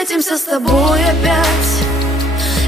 встретимся с тобой опять.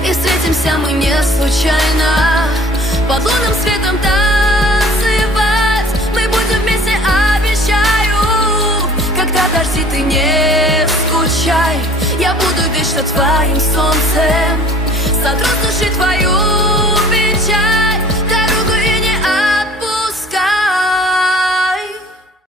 И встретимся мы не случайно. Под лунным светом танцевать Мы будем вместе, обещаю. Когда дожди ты не скучай. Я буду вечно твоим солнцем. Сотру души твою